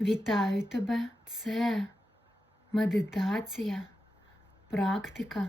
Вітаю тебе! Це медитація, практика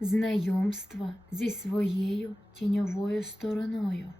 знайомства зі своєю тіньовою стороною.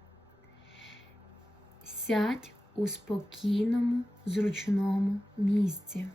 Сядь у спокійному, зручному місці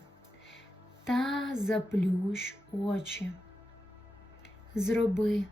та заплющ очі. Зроби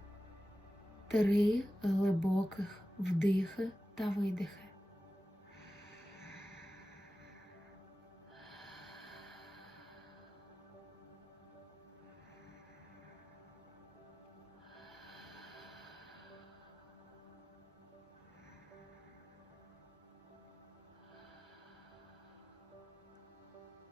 три глибоких вдихи та видихи.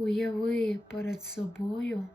Уяви перед собою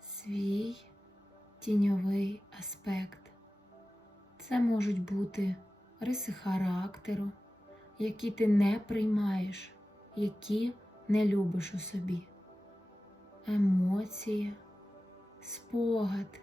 свій тіньовий аспект. Це можуть бути риси характеру, які ти не приймаєш, які не любиш у собі, емоції, спогад,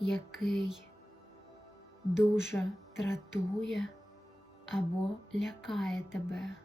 який дуже дратує або лякає тебе.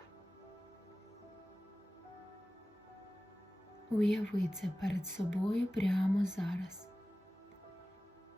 Уяви це перед собою прямо зараз.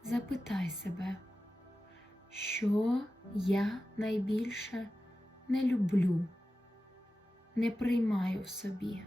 Запитай себе, що я найбільше не люблю, не приймаю в собі.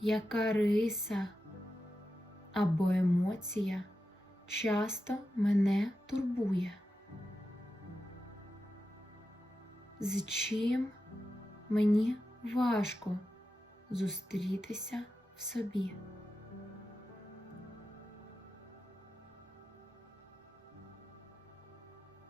Яка риса або емоція часто мене турбує? З чим мені важко зустрітися в собі.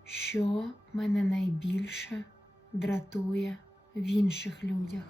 Що мене найбільше дратує в інших людях?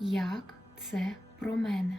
Як це про мене?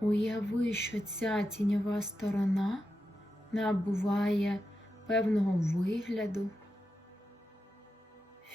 Уяви, що ця тіньова сторона набуває певного вигляду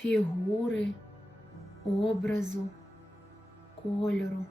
фігури, образу, кольору.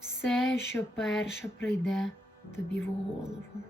Все, що перше прийде тобі в голову.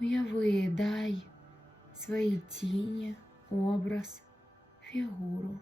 Уяви, дай своїй тіні, образ, фігуру.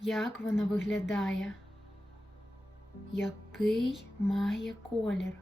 Як вона виглядає? Який має колір?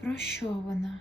Про що вона?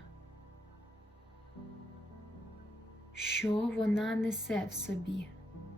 Що вона несе в собі,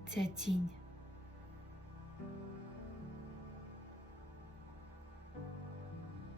ця тінь.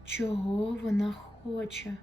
Чого вона хоче,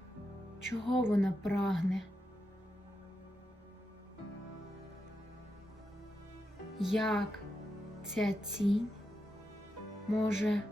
чого вона прагне? Як ця тінь може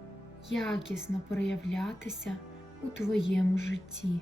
якісно проявлятися у твоєму житті?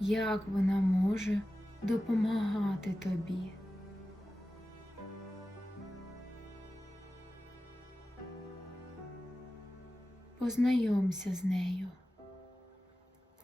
Як вона може допомагати тобі. Познайомся з нею.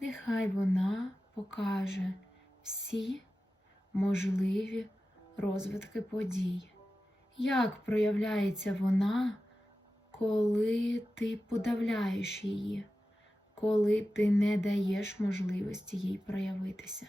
Нехай вона покаже всі можливі розвитки подій, як проявляється вона, коли ти подавляєш її коли ти не даєш можливості їй проявитися.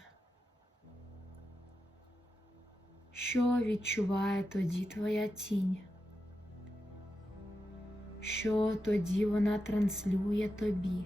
Що відчуває тоді твоя тінь? Що тоді вона транслює тобі?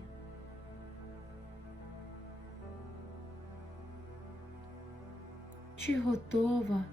Чи готова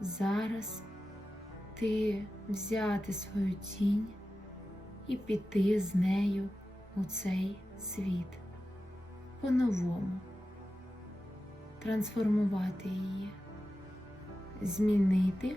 зараз ти взяти свою тінь і піти з нею у цей світ по-новому, трансформувати її, змінити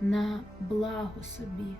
на благо собі.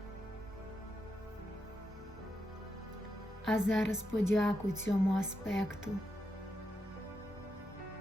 А зараз подякуй цьому аспекту.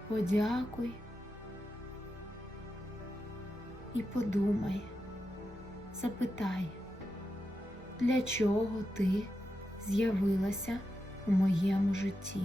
Подякуй і подумай, запитай, для чого ти з'явилася у моєму житті?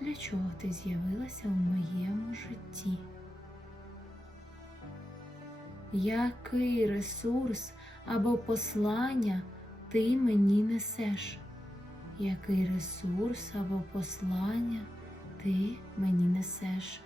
Для чого ти з'явилася у моєму житті? Який ресурс або послання ти мені несеш, який ресурс або послання ти мені несеш.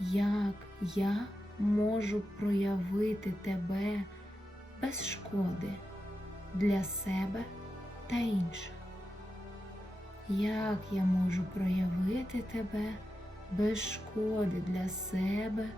Як я можу проявити тебе без шкоди для себе та інших? Як я можу проявити тебе без шкоди для себе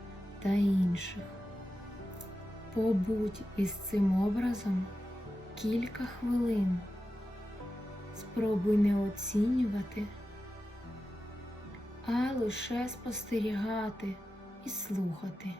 та інших? Побудь із цим образом кілька хвилин. Спробуй не оцінювати, а лише спостерігати і слухати.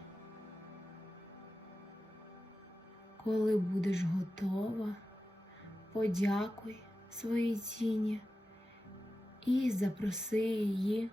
Коли будеш готова, подякуй своїй тіні і запроси її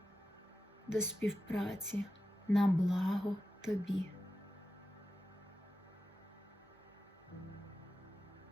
до співпраці на благо тобі.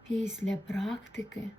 Після практики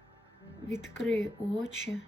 відкрий очі,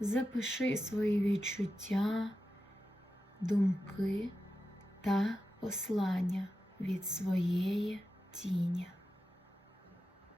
запиши свої відчуття, думки та послання від своєї тіні.